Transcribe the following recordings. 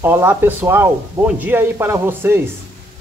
Olá pessoal, bom dia aí para vocês.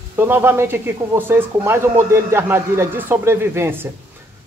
Estou novamente aqui com vocês com mais um modelo de armadilha de sobrevivência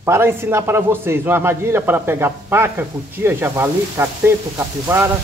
para ensinar para vocês uma armadilha para pegar paca, cutia, javali, cateto, capivara.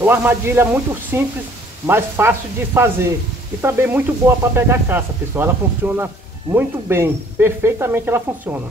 É uma armadilha muito simples, mas fácil de fazer e também muito boa para pegar caça, pessoal. Ela funciona muito bem, perfeitamente ela funciona.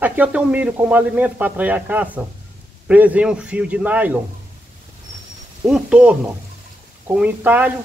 Aqui eu tenho um milho como alimento para atrair a caça, preso em um fio de nylon, um torno com um entalho.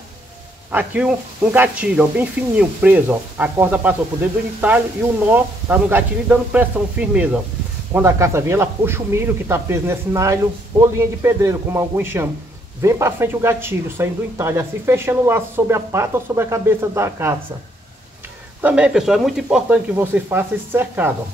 Aqui um, um gatilho, ó, bem fininho, preso, ó. A corda passou por dentro do entalho e o nó tá no gatilho e dando pressão, firmeza, ó. Quando a caça vem, ela puxa o milho que tá preso nesse nylon ou linha de pedreiro, como alguns chamam. Vem para frente o gatilho, saindo do entalho, assim fechando o laço sobre a pata ou sobre a cabeça da caça. Também, pessoal, é muito importante que você faça esse cercado, ó.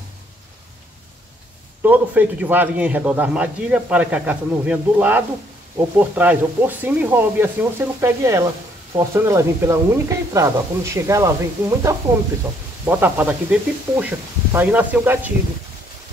Todo feito de varinha em redor da armadilha, para que a caça não venha do lado ou por trás, ou por cima e roube, assim você não pegue ela, forçando ela a vir pela única entrada, ó. quando chegar ela vem com muita fome, pessoal, bota a pata aqui dentro e puxa, aí nasceu o gatilho,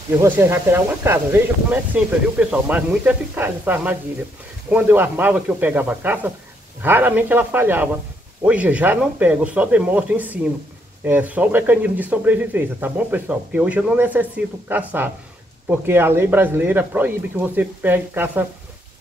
e você já terá uma casa, veja como é simples, viu pessoal, mas muito eficaz essa armadilha, quando eu armava que eu pegava a caça, raramente ela falhava, hoje já não pego, só demonstro, ensino, é só o mecanismo de sobrevivência, tá bom pessoal, porque hoje eu não necessito caçar, porque a lei brasileira proíbe que você pegue caça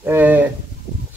é,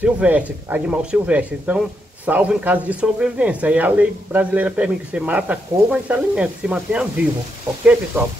silvestre, animal silvestre. Então, salvo em caso de sobrevivência. Aí a lei brasileira permite que você mata, coma e se alimente, se mantenha vivo. Ok, pessoal?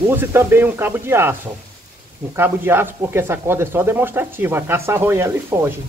Use também um cabo de aço. Um cabo de aço, porque essa corda é só demonstrativa. A caça ela e foge.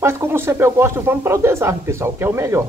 Mas como sempre eu gosto, vamos para o desarme, pessoal, que é o melhor.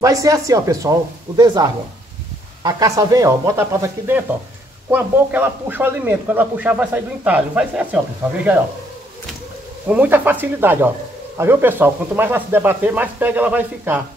Vai ser assim, ó, pessoal, o desarme. Ó. A caça vem, ó, bota a pata aqui dentro, ó. Com a boca ela puxa o alimento. Quando ela puxar, vai sair do entalho. Vai ser assim, ó, pessoal. Veja aí, ó com muita facilidade, ó. Tá viu, pessoal? Quanto mais ela se debater, mais pega ela vai ficar.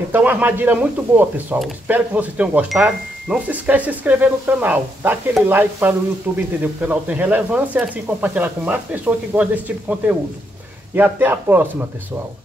Então, uma armadilha muito boa, pessoal. Espero que vocês tenham gostado. Não se esqueça de se inscrever no canal. Dá aquele like para o YouTube entender que o canal tem relevância e assim compartilhar com mais pessoas que gostam desse tipo de conteúdo. E até a próxima, pessoal.